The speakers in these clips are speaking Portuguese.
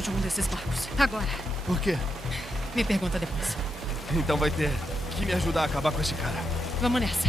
de um desses barcos. Agora. Por quê? Me pergunta depois. Então vai ter que me ajudar a acabar com esse cara. Vamos nessa.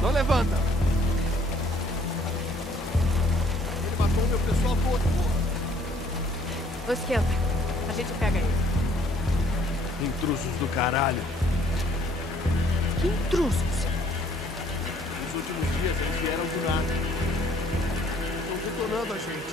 Não levanta! Ele matou o meu pessoal todo, porra. Ô, esquenta. A gente pega ele. Intrusos do caralho. Que intrusos? Nos últimos dias eles vieram do nada. Estão detonando a gente.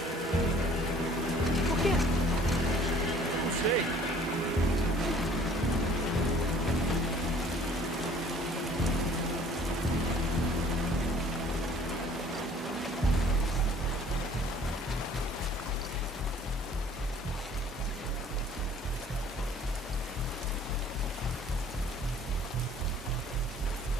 Por quê? Não sei.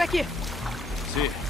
Por aqui. Sim.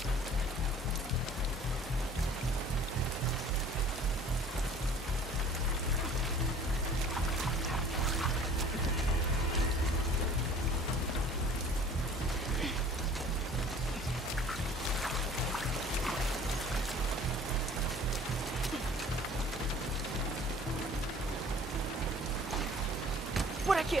Por aqui.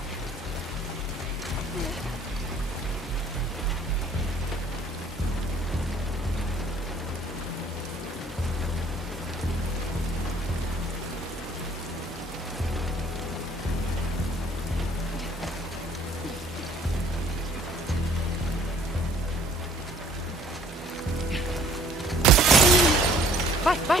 Vai, vai.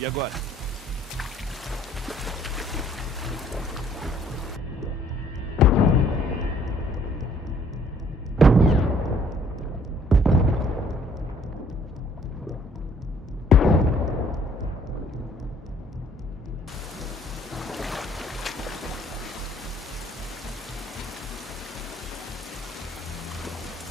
E agora?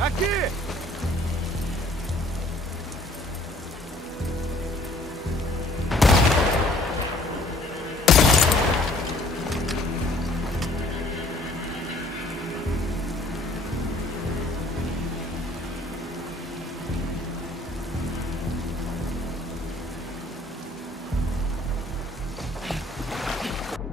Aqui!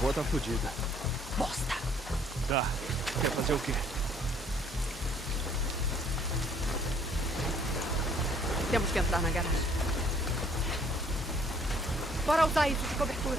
Rua tá fodida. Bosta. Tá. Quer fazer o quê? Temos que entrar na garagem. Bora usar isso de cobertura.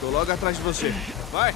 Tô logo atrás de você. Vai!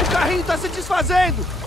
O carrinho tá se desfazendo!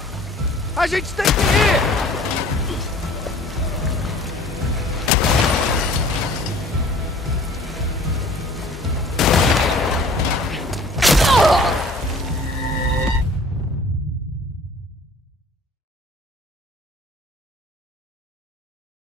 A gente tem que ir!